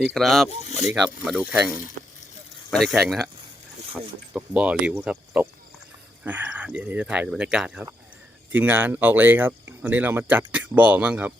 นี่ครับวันนี้ครับ มาดูแข่งไม่ได้แข่งนะฮะตกบ่อหลิวครับ ตกเดี๋ยวทีจะถ่ายบรรยากาศครับ ทีมงานออกเลยครับวันนี้เรามาจัดบ่อมั่งครับ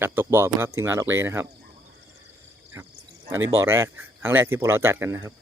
จัดตกบ่อมั่งครับทีมงานออกเลยนะครับ ครับ อันนี้บ่อแรกครั้งแรกที่พวกเราจัดกันนะครับ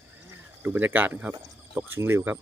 ดูบรรยากาศครับ ตกชิงหลิวครับ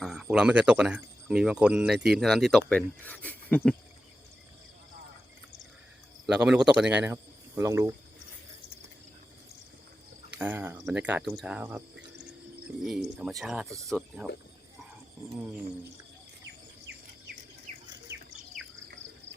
อ่าพวกเราไม่เคยตกกันนะมีบางคนในทีมเท่านั้นที่ตกเป็น เราก็ไม่รู้เขาตกกันยังไงนะครับ ลองดู อ่า บรรยากาศช่วงเช้าครับนี่ธรรมชาติสุดๆครับอืม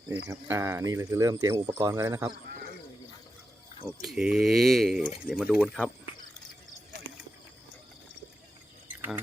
นี่ครับ อ่า นี่เลยคือเริ่มเตรียมอุปกรณ์กันแล้วนะครับ โอเค เดี๋ยวมาดูกันครับ อ่า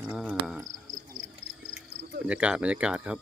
บรรยากาศบรรยากาศครับ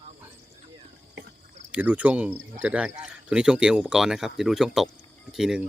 เดี๋ยวดูช่วงจะได้ ตัวนี้ช่วงเตรียมอุปกรณ์นะครับ เดี๋ยวดูช่วงตก ทีหนึ่ง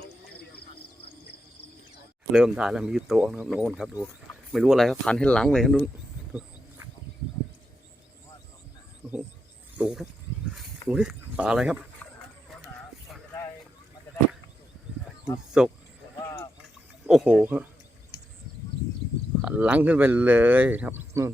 เริ่มทานแล้วมีโต๊ะนะครับโน่นครับดูไม่รู้อะไรครับพันให้หลังเลยครับดูดูโอ้โหดูครับดูดิปลาอะไรครับสกโอ้โหครับหันหลังขึ้นไปเลยครับนู่น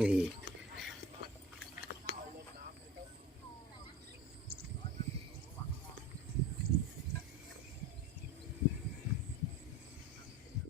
นี่